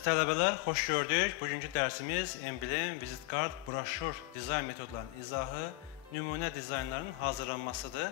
Əziz tələbələr, xoş gördük. Bugünkü dərsimiz emblem, vizit kart, broşür, dizayn metodlarının izahı, nümunə dizaynlarının hazırlanmasıdır.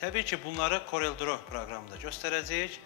Təbii ki, bunları CorelDRAW proqramında göstərəcəyik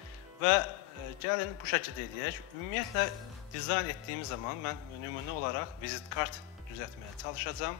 və e, gəlin bu şəkildə edək. Ümumiyyətlə dizayn etdiyim zaman mən nümunə olaraq vizit kart düzəltməyə çalışacağam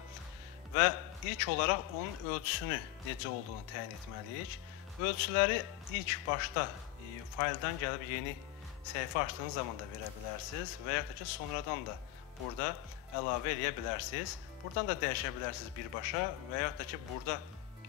və ilk olaraq onun ölçüsünü necə olduğunu təyin etməliyik. Ölçüləri ilk başda e, fayldan gəlib yeni səhifə açdığınız zaman da verə bilərsiniz və ya da ki, sonradan da burada əlavə edə bilərsiniz. Buradan da dəyişə bilərsiniz birbaşa və ya da ki, burada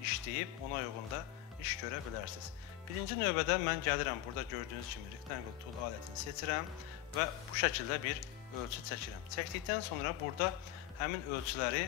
işləyib ona uyğun da iş görə bilərsiniz. Birinci növbədə mən gəlirəm, burada gördüyünüz kimi Rectangle Tool alətini seçirəm və bu şəkildə bir ölçü çəkirəm. Çəkdikdən sonra burada həmin ölçüləri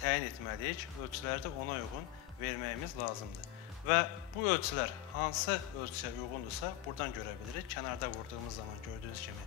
təyin etməliyik. Ölçüləri də ona uyğun verməyimiz lazımdır. Və bu ölçülər hansı ölçüyə uyğundursa, buradan görə bilirik. Kənarda vurduğumuz zaman gördüyünüz kimi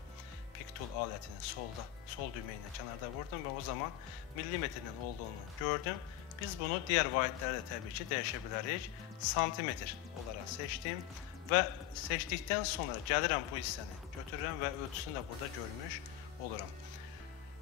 Pick Tool alətinin solda, sol düymə ilə kənarda vurdum və o zaman millimetrdən olduğunu gördüm. Biz bunu digər vahidlərdə təbii ki, dəyişə bilərik. Santimetr olaraq seçdim və seçdikdən sonra gəlirəm bu hissəni götürürəm və ölçüsünü də burada görmüş oluram.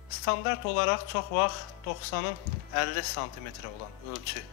Standart olaraq çox vaxt 90-ın 50 santimetrə olan ölçü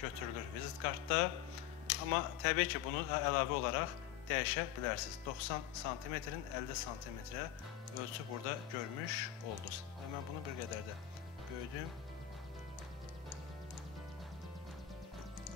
götürülür vizit kartda. Amma təbii ki, bunu əlavə olaraq dəyişə bilərsiniz. 90 sm-in 50 sm-ə ölçü burada görmüş oldunuz. Və mən bunu bir qədər də böyüdüm.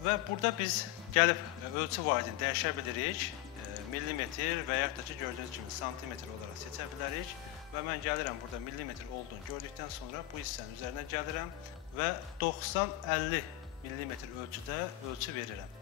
Və burada biz gəlib e, ölçü vahidini dəyişə bilirik. E, millimetr və ya da ki, gördüyünüz kimi santimetr olaraq seçə bilərik. Və mən gəlirəm burada millimetr olduğunu gördükdən sonra bu hissənin üzərinə gəlirəm və 90-50 millimetr ölçüdə ölçü verirəm.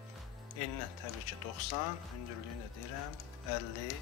Eninə təbii ki 90, hündürlüyünü də deyirəm 50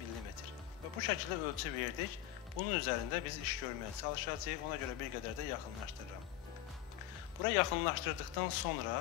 millimetr. Və bu şəkildə ölçü verdik. Bunun üzərində biz iş görməyə çalışacağıq. Ona görə bir qədər də yaxınlaşdırıram. Bura yaxınlaşdırdıqdan sonra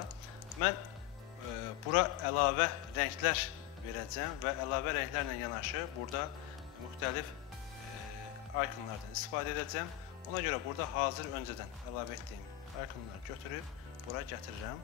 mən e, bura əlavə rənglər verəcəm və əlavə rənglərlə yanaşı burada müxtəlif e, ikonlardan istifadə edəcəm. Ona görə burada hazır öncədən əlavə etdiyim ikonları götürüb bura gətirirəm.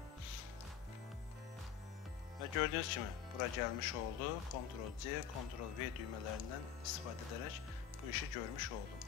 Və gördüyünüz kimi bura gəlmiş oldu. Ctrl C, Ctrl V düymələrindən istifadə edərək bu işi görmüş oldum.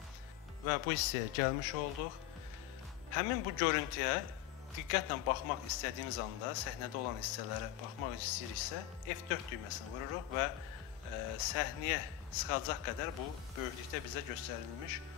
Və bu hissəyə gəlmiş olduq. Həmin bu görüntüyə diqqətlə baxmaq istədiyimiz anda səhnədə olan hissələrə baxmaq istəyiriksə F4 düyməsini vururuq və ə, səhnəyə çıxacaq qədər bu böyüklükdə bizə göstərilmiş olur.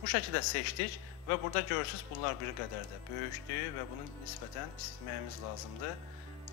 Bu şəkildə seçdik və burada görürsüz bunlar bir qədər də böyükdür və bunun nisbətən kiçiltməyimiz lazımdır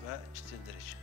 və kiçildirik.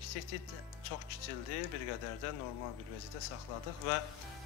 Kiçiltdik çox kiçildi, bir qədər də normal bir vəziyyətdə saxladıq və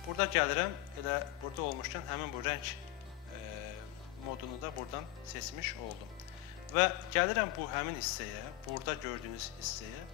burada gəlirəm, elə burada olmuşkən həmin bu rəng e, modunu da buradan seçmiş oldum. Və gəlirəm bu həmin hissəyə, burada gördüyünüz hissəyə.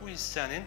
Bu hissənin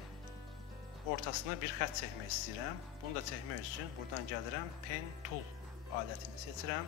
ortasına bir xətt çəkmək istəyirəm. Bunu da çəkmək üçün buradan gəlirəm Pen Tool alətini seçirəm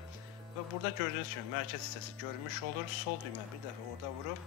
və burada gördüyünüz kimi mərkəz hissəsi görünmüş olur. Sol düymə bir dəfə orada vurub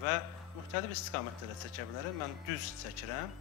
və müxtəlif istiqamətlərə çəkə bilərəm. Mən düz çəkirəm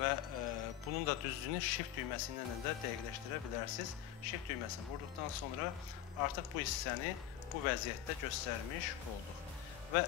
və e, bunun da düzlüyünü shift düyməsi ilə də dəqiqləşdirə bilərsiniz. Shift düyməsini vurduqdan sonra artıq bu hissəni bu vəziyyətdə göstərmiş olduq. Və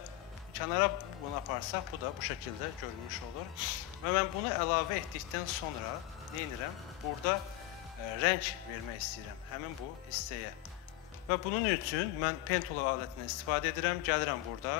kənara bunu aparsaq, bu da bu şəkildə görünmüş olur. Və mən bunu əlavə etdikdən sonra nə edirəm? Burada rəng vermək istəyirəm həmin bu hissəyə. Və bunun üçün mən pen tool alətindən istifadə edirəm. Gəlirəm burada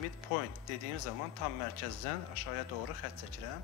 midpoint dediyim zaman tam mərkəzdən aşağıya doğru xətt çəkirəm.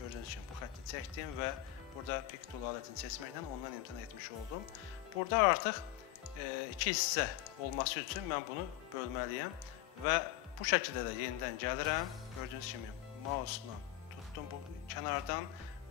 Gördüyünüz kimi bu xətti çəkdim və burada pick tool alətini seçməkdən ondan imtina etmiş oldum. Burada artıq e, iki hissə olması üçün mən bunu bölməliyəm və bu şəkildə də yenidən gəlirəm. Gördüyünüz kimi mouse-la tutdum bu kənardan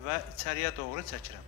və içəriyə doğru çəkirəm.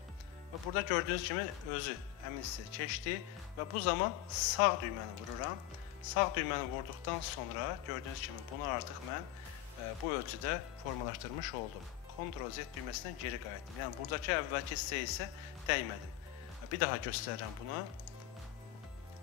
Və burada gördüyünüz kimi özü həmin hissə keçdi və bu zaman sağ düyməni vururam. Sağ düyməni vurduqdan sonra gördüyünüz kimi bunu artıq mən e, bu ölçüdə formalaşdırmış oldum. Ctrl Z düyməsindən geri qayıtdım. Yəni buradakı əvvəlki hissəyə isə dəymədim. Bir daha göstərirəm bunu.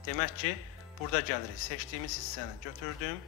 Demək ki, burada gəlirik. Seçdiyimiz hissəni götürdüm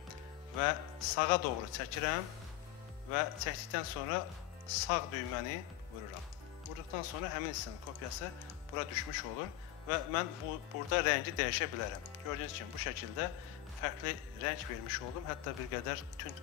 və sağa doğru çəkirəm və çəkdikdən sonra sağ düyməni vururam. Vurduqdan sonra həmin hissənin kopyası bura düşmüş olur və mən bu burada rəngi dəyişə bilərəm. Gördüyünüz kimi bu şəkildə fərqli rəng vermiş oldum. Hətta bir qədər tünd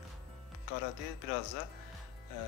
qara deyil, biraz da ə, e,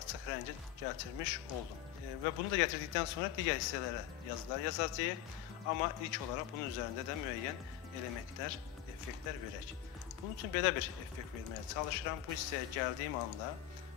açıq rəngi gətirmiş oldum. E, və bunu da gətirdikdən sonra digər hissələrə yazılar yazacağıq. Amma ilk olaraq bunun üzərində də müəyyən elementlər, effektlər verək. Bunun üçün belə bir effekt verməyə çalışıram. Bu hissəyə gəldiyim anda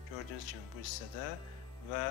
gördüyünüz kimi bu hissədə və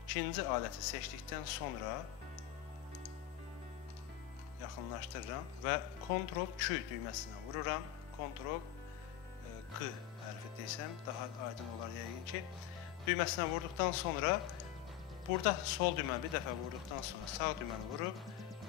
ikinci aləti seçdikdən sonra yaxınlaşdırıram və Ctrl Q düyməsinə vururam. Ctrl Q hərfi desəm daha aydın olar yəqin ki. Düyməsinə vurduqdan sonra burada sol düyməni bir dəfə vurduqdan sonra sağ düyməni vurub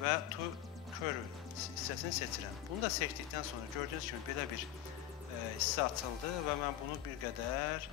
və to curve hissəsini seçirəm. Bunu da seçdikdən sonra gördüyünüz kimi belə bir e, hissə açıldı və mən bunu bir qədər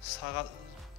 sağa,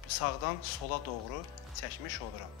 sağdan sola doğru çəkmiş oluram.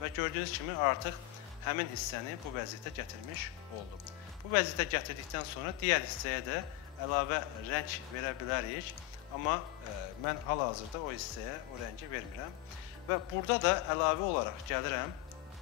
Və gördüyünüz kimi artıq həmin hissəni bu vəziyyətə gətirmiş oldum. Bu vəziyyətə gətirdikdən sonra digər hissəyə də əlavə rəng verə bilərik. Amma e, mən hal-hazırda o hissəyə o rəngi vermirəm. Və burada da əlavə olaraq gəlirəm.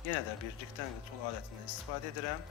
Yenə də bir rectangle tool alətindən istifadə edirəm.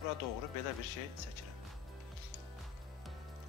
Bura doğru belə bir şey çəkirəm.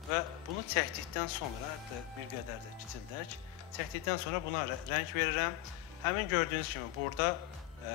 Və bunu çəkdikdən sonra, hətta bir qədər də kiçildək. Çəkdikdən sonra buna rəng verirəm. Həmin gördüyünüz kimi burada ə, e,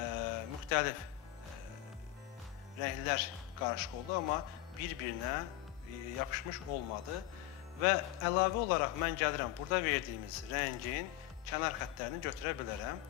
müxtəlif ə, e, rənglər qarışıq oldu, amma bir-birinə yapışmış olmadı və əlavə olaraq mən gəlirəm burada verdiyimiz rəngin kənar xəttlərini götürə bilərəm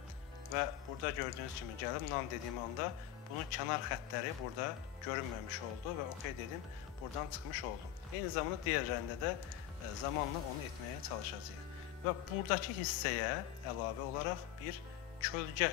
və burada gördüyünüz kimi gəlib nan dediyim anda bunun kənar xəttləri burada görünməmiş oldu və OK dedim, buradan çıxmış oldum. Eyni zamanda digərlərində də e, zamanla onu etməyə çalışacağıq. Və buradakı hissəyə əlavə olaraq bir kölgə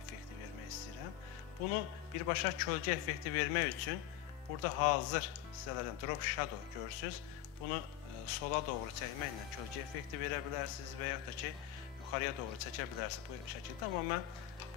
effekti vermək istəyirəm. Bunu birbaşa kölgə effekti vermək üçün Burada hazır hissələrdən drop shadow görürsüz. Bunu e, sola doğru çəkməklə kölgə effekti verə bilərsiniz və yaxud da ki, yuxarıya doğru çəkə bilərsiniz bu şəkildə. Amma mən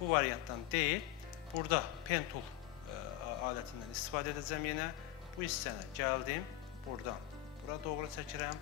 bu variantdan deyil, burada pen tool e, alətindən istifadə edəcəm yenə. Bu hissəni gəldim, buradan bura doğru çəkirəm,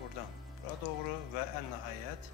buradan bura doğru və ən nəhayət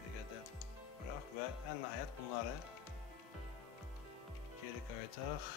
bir qədər bıraq və ən nəhayət bunları geri qayıdaq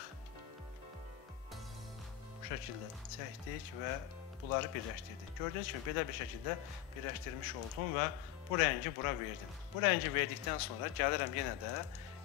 şəkildə çəkdik və bunları birləşdirdik. Gördüyünüz kimi belə bir şəkildə birləşdirmiş oldum və bu rəngi bura verdim. Bu rəngi verdikdən sonra gəlirəm yenə də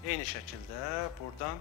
eyni şəkildə buradan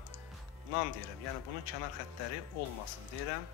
nan deyirəm. Yəni bunun kənar xəttləri olmasın deyirəm.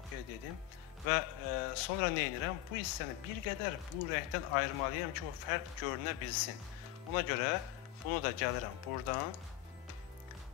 OK dedim və e, sonra nə edirəm? Bu hissəni bir qədər bu rəngdən ayırmalıyam ki, o fərq görünə bilsin. Ona görə bunu da gəlirəm buradan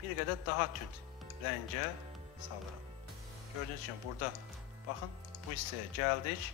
bir qədər daha tünd rəngə salıram. Gördüyünüz kimi burada baxın bu hissəyə gəldik.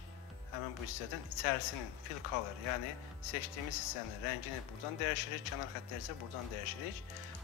Həmin bu hissədən içərisinin fill color, yəni seçdiyimiz hissənin rəngini buradan dəyişirik, kənar xəttləri isə buradan dəyişirik.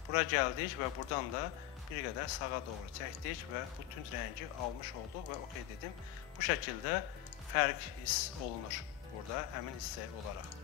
Bura gəldik və buradan da bir qədər sağa doğru çəkdik və bu tünd rəngi almış olduq və OK dedim. Bu şəkildə fərq hiss olunur burada həmin hissə olaraq.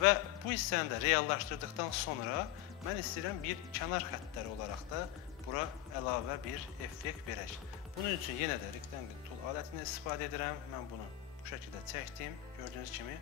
Və bu hissəni də reallaşdırdıqdan sonra mən istəyirəm bir kənar xəttləri olaraq da bura əlavə bir effekt verək. Bunun üçün yenə də rectangle tool alətindən istifadə edirəm. Mən bunu bu şəkildə çəkdim. Gördüyünüz kimi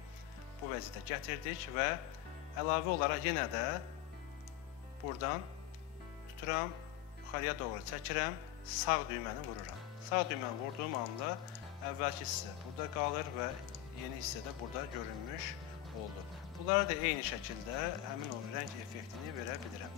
bu vəziyyətə gətirdik və əlavə olaraq yenə də buradan tuturam, yuxarıya doğru çəkirəm, sağ düyməni vururam. Sağ düyməni vurduğum anda əvvəlki hissə burada qalır və yeni hissə də burada görünmüş oldu. Bunlara da eyni şəkildə həmin o rəng effektini verə bilirəm.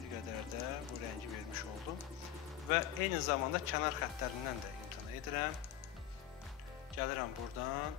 Bir qədər də bu rəngi vermiş oldum və eyni zamanda kənar xəttlərindən də imtina edirəm. Gəlirəm buradan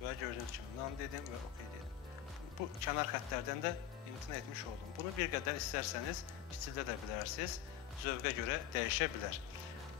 və gördüyünüz kimi nan dedim və OK dedim. Bu kənar xəttlərdən də imtina etmiş oldum. Bunu bir qədər istərsəniz kiçildə də bilərsiniz. Zövqə görə dəyişə bilər.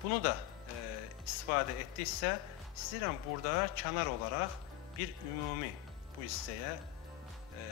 Bunu da e, istifadə etdiksə, istəyirəm burada kənar olaraq bir ümumi bu hissəyə e,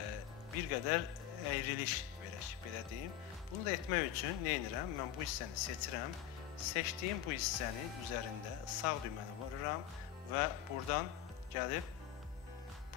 bir qədər əyriliş verək, belə deyim. Bunu da etmək üçün nə edirəm? Mən bu hissəni seçirəm. Seçdiyim bu hissənin üzərində sağ düyməni vururam və buradan gəlib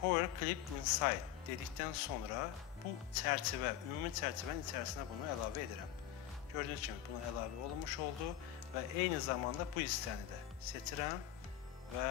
Power Clip Inside dedikdən sonra bu çərçivə, ümumi çərçivənin içərisinə bunu əlavə edirəm. Gördüyünüz kimi bunu əlavə olunmuş oldu və eyni zamanda bu hissəni də seçirəm və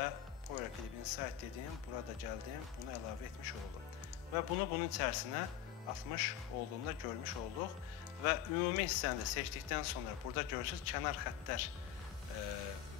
Power Clip Inside dediyim, burada gəldim, bunu əlavə etmiş oldum. Və bunu bunun içərisinə atmış olduğunda görmüş olduq və ümumi hissəni də seçdikdən sonra burada görürsünüz kənar xəttlər e,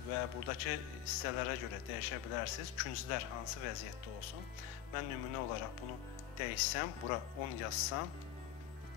və buradakı hissələrə görə dəyişə bilərsiniz. Künclər hansı vəziyyətdə olsun. Mən nümunə olaraq bunu dəyişsəm, bura 10 yazsam,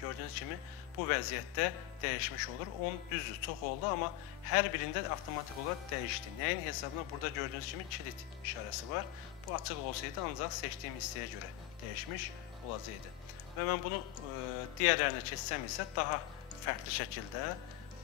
gördüyünüz kimi bu vəziyyətdə dəyişmiş olur. 10 düzdür, çox oldu, amma hər birində avtomatik olaraq dəyişdi. Nəyin hesabına burada gördüyünüz kimi kilit işarəsi var. Bu açıq olsaydı ancaq seçdiyim hissəyə görə dəyişmiş olacaqdı. Və mən bunu e, digərlərinə keçsəm isə daha fərqli şəkildə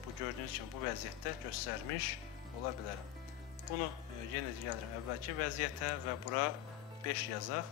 bu gördüyünüz kimi bu vəziyyətdə göstərmiş ola bilərəm. Bunu e, yenə gəlirəm əvvəlki vəziyyətə və bura 5 yazaq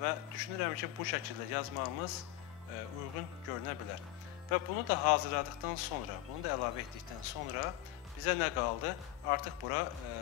və düşünürəm ki, bu şəkildə yazmağımız e, uyğun görünə bilər. Və bunu da hazırladıqdan sonra, bunu da əlavə etdikdən sonra bizə nə qaldı? Artıq bura e,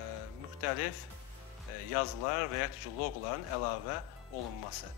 müxtəlif e, yazılar və ya ki, loqoların əlavə olunması.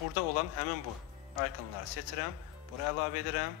Burada olan həmin bu ikonları seçirəm, bura əlavə edirəm.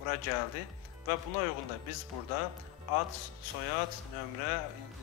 Bura gəldi və buna uyğun da biz burada ad, soyad, nömrə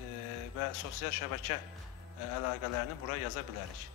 e, və sosial şəbəkə e, əlaqələrini bura yaza bilərik.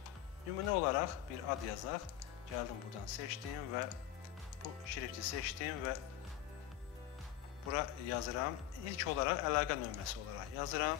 Nümunə olaraq bir ad yazaq. Gəldim buradan seçdim və bu şrifti seçdim və bura yazıram. İlk olaraq əlaqə nömrəsi olaraq yazıram.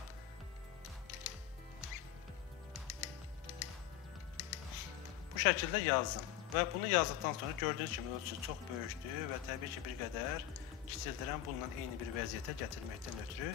Bu şəkildə yazdım və bunu yazdıqdan sonra gördüyünüz kimi ölçüsü çox böyükdür və təbii ki, bir qədər kiçildirəm bununla eyni bir vəziyyətə gətirməkdən ötürü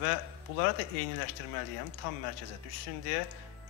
və bunları da eyniləşdirməliyəm tam mərkəzə düşsün deyə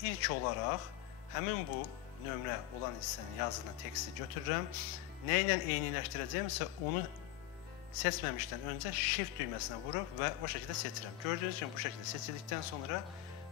ilk olaraq həmin bu nömrə olan hissənin yazını, teksti götürürəm. Nə ilə eyniləşdirəcəmsə onu seçməmişdən öncə shift düyməsinə vurub və o şəkildə seçirəm. Gördüyünüz kimi bu şəkildə seçildikdən sonra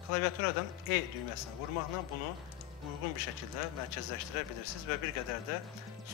klaviaturadan E düyməsinə vurmaqla bunu uyğun bir şəkildə mərkəzləşdirə bilirsiniz və bir qədər də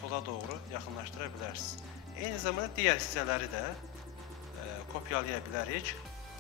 sola doğru yaxınlaşdıra bilərsiniz. Eyni zamanda digər hissələri də e, kopyalaya bilərik.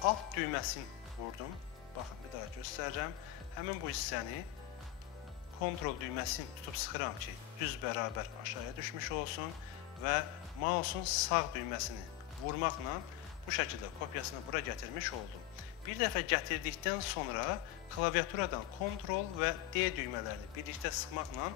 Alt düyməsini vurdum. Baxın, bir daha göstərirəm. Həmin bu hissəni kontrol düyməsini tutub sıxıram ki, düz bərabər aşağıya düşmüş olsun və mausun sağ düyməsini vurmaqla bu şəkildə kopyasını bura gətirmiş oldum. Bir dəfə gətirdikdən sonra klaviaturadan Ctrl və D düymələrini birlikdə sıxmaqla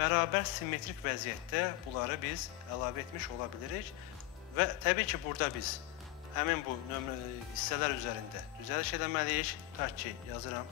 bərabər simmetrik vəziyyətdə bunları biz əlavə etmiş ola bilirik və təbii ki, burada biz həmin bu nömrə hissələr üzərində düzəliş eləməliyik. Tutaq ki, yazıram.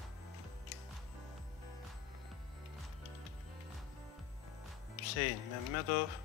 Hüseyn Məmmədov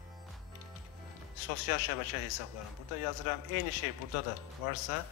sosial şəbəkə hesablarını burada yazıram. Eyni şey burada da varsa,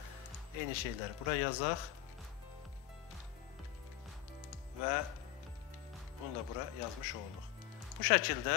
eyni şeyləri bura yazaq və bunu da bura yazmış olduq. Bu şəkildə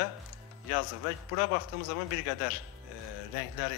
yazır və bura baxdığımız zaman bir qədər e, rəngləri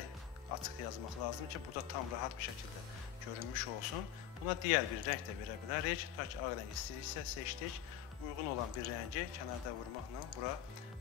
açıq yazmaq lazım ki, burada tam rahat bir şəkildə görünmüş olsun. Buna digər bir rəng də verə bilərik. Ta ki, ağ rəng istəyirsə seçdik. Uyğun olan bir rəngi kənarda vurmaqla bura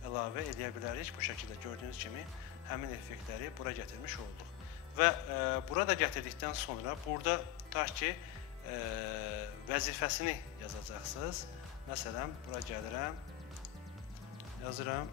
əlavə edə bilərik. Bu şəkildə gördüyünüz kimi həmin effektləri bura gətirmiş olduq. Və e, burada gətirdikdən sonra burada tutaq ki, e, vəzifəsini yazacaqsınız. Məsələn, bura gəlirəm, yazıram.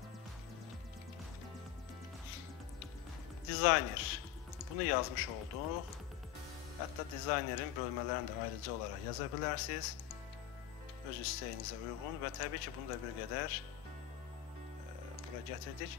Dizayner. Bunu yazmış olduq. Hətta dizaynerin bölmələrini də ayrıca olaraq yaza bilərsiniz. Öz istəyinizə uyğun və təbii ki, bunu da bir qədər e, bura gətirdik.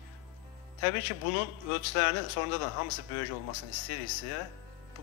Təbii ki, bunun ölçülərini sonradan hamısı böyük olmasını istəyiriksə,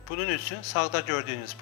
bunun üçün sağda gördüyünüz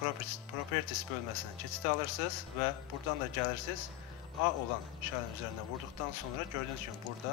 Properties bölməsinə keçid alırsınız və buradan da gəlirsiniz. A olan işarənin üzərində vurduqdan sonra gördüyünüz kimi burada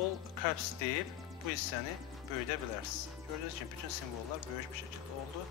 All Caps deyib bu hissəni böyüdə bilərsiniz. Gördüyünüz kimi bütün simvollar böyük bir şəkildə oldu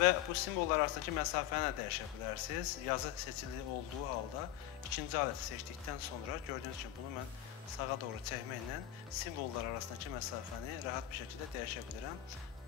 və bu simvollar arasındakı məsafəni də dəyişə bilərsiniz. Yazı seçili olduğu halda ikinci aləti seçdikdən sonra gördüyünüz kimi bunu mən sağa doğru çəkməklə simvollar arasındakı məsafəni rahat bir şəkildə dəyişə bilirəm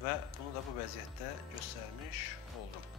və bunu da bu vəziyyətdə göstərmiş oldum.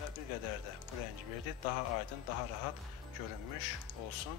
Və bir qədər də bu rəngi verdi, daha aydın, daha rahat görünmüş olsun.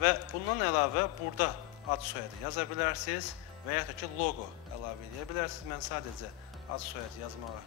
Və bundan əlavə burada ad soyadı yaza bilərsiniz və ya da ki, logo əlavə edə bilərsiniz. Mən sadəcə ad soyadı yazmağa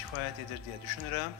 kifayət edir deyə düşünürəm.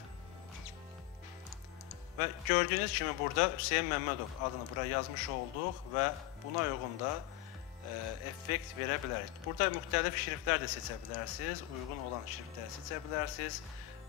Və gördüyünüz kimi burada Hüseyn Məmmədov adını bura yazmış olduq və buna uyğun da e, effekt verə bilərik. Burada müxtəlif şriftlər də seçə bilərsiniz, uyğun olan şriftləri seçə bilərsiniz.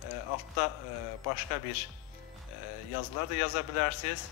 E, altda e, başqa bir yazılar da yaza bilərsiniz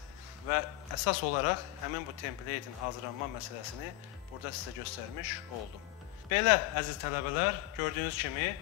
və əsas olaraq həmin bu templatein hazırlanma məsələsini burada sizə göstərmiş oldum. Belə əziz tələbələr, gördüyünüz kimi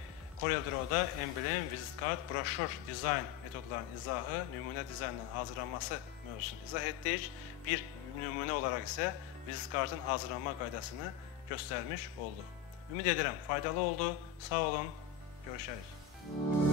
CorelDRAW-da emblem, vizit kart, broşür, dizayn metodlarının izahı, nümunə dizaynının hazırlanması mövzusunu izah etdik. Bir nümunə olaraq isə vizit kartın hazırlanma qaydasını göstərmiş olduq. Ümid edirəm faydalı oldu. Sağ olun. Görüşərik.